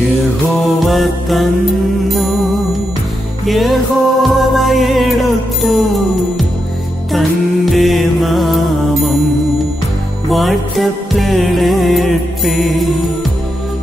യഹോവ തന്നു. യഹോവ എടുത്തു. തന്റെ നാമം വാഴ്ത്തപ്പെടട്ടെ.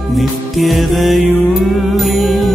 നിത്യതയുള്ളിൽ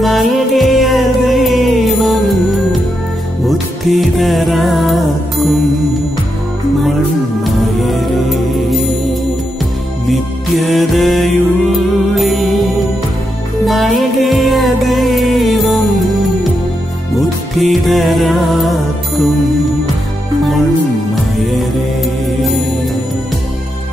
നൽകിയ ദൈവം ഉത്തിതരാക്കും മൺമയരെ. നിത്യതയുള്ളിൽ നൽകിയ ദൈവം ഉത്തിതരാക്കും മൺമയരെ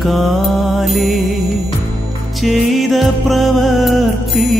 ജീവിതകാലേ ചെയ്ത പ്രവർത്തി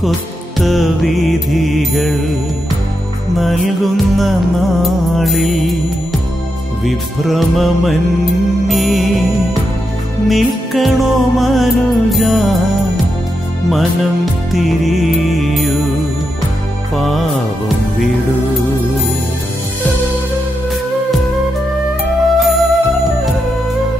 കൊത്ത വിധികൾ നൽകുന്ന നാളിൽ വിഭ്രമമന്യേ നിൽക്കണോ മനുജ മനം തിരിയൂ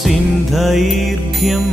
ആയുസിൻ ദൈർഘ്യം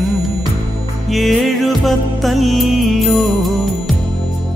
ഏഴുപത്തല്ലോ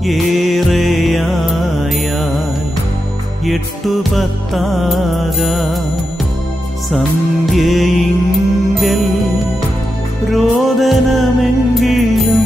ഏറെയായാൽ എട്ടുപത്താകാം. സന്ധ്യയിങ്കൽ രോദനമെങ്കിലും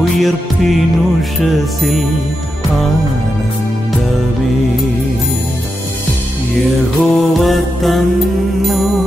ഉയർപ്പിനുഷസിൽ ആനന്ദമേ. യഹോവ തന്നു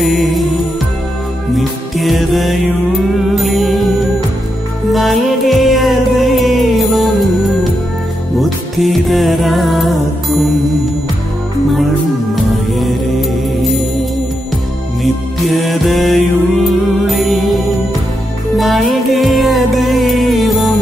വാഴ്ത്തപ്പെടട്ടെ നിത്യതയുള്ളിൽ നൽകിയ ദൈവം ബുദ്ധിതരാക്കും മൺമയരെ. നിത്യതയുള്ളിൽ നൽകിയ ദൈവം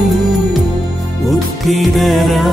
ഉത്തിതരാ